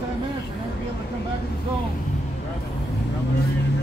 10 minutes, you're never be able to come back in the zone.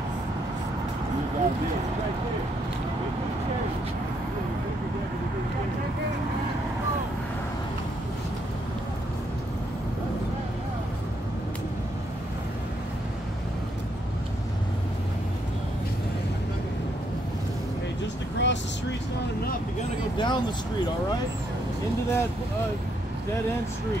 dead end street.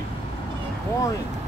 Warren.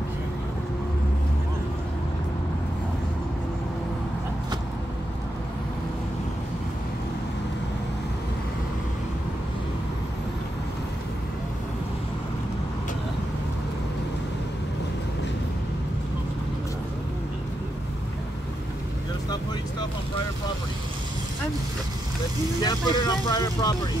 put it on private property.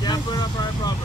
Can't put it on private property.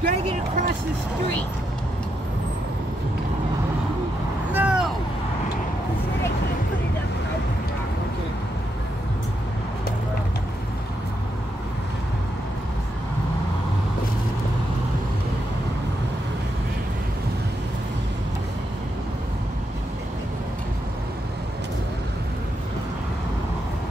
drag it across the street.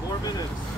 Four minutes.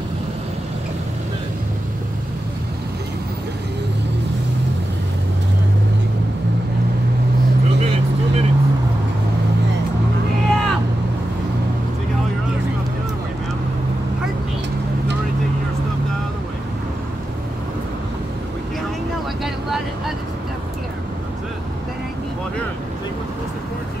here. Take what's most important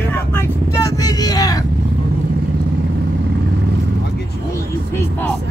Get out my stuff in here! I'll get you. Hey, you people!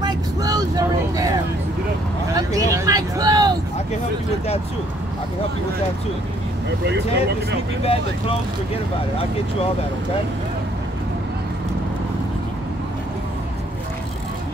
My clothes are in there! I'm getting my clothes! I can help you with that too. I can help you with that too. Hey, bro, you're Ted, the sleeping bag, the clothes, forget about it. I'll get you all that, okay?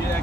Yeah,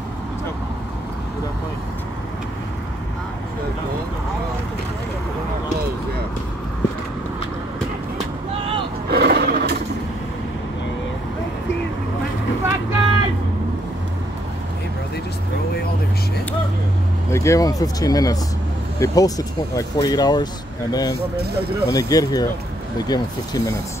gave them 15 minutes. They posted tw- like 48 hours, and then when they get here, they give them 15 minutes.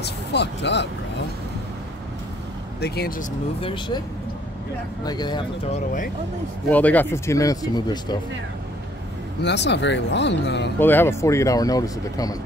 It's fucked up, bro. They can't just move their shit? Like they have to throw it away? Well, they got 15 minutes to move their stuff. And that's not very long, though. Well, they have a 48 hour notice that they're coming.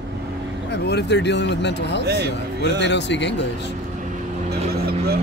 Yeah, but what if they're dealing with mental health Hey, stuff? What if they don't speak English? Hey, what up, bro?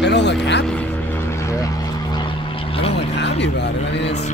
They don't look happy. Yeah. I don't look happy about it. I mean, it's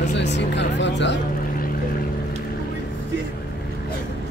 doesn't it seem kind of fucked up?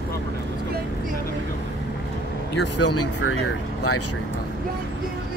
Proper now. Let's go. And then we go. You're filming for your live stream, huh?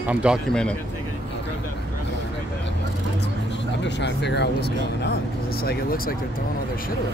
I'm documenting. Take it. Grab that. Grab that. I'm just trying to figure out what's going on because it's like it looks like they're throwing all their shit away.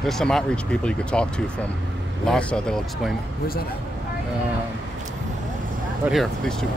There's some outreach people you could talk to from LAHSA that'll explain it. Where's that at? Um, right here, these two.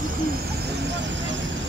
sabe que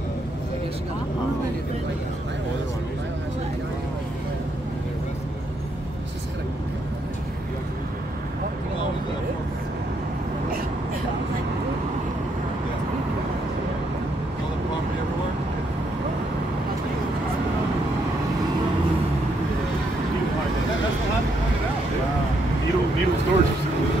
vira, vira o torso.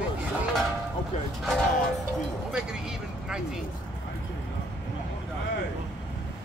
Okay. We'll make it an even 19. Hey,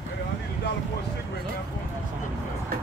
I need a dollar for a cigarette.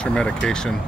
Her medication.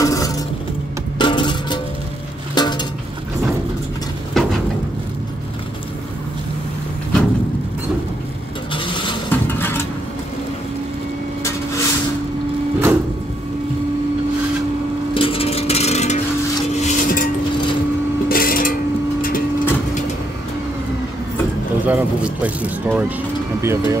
Be available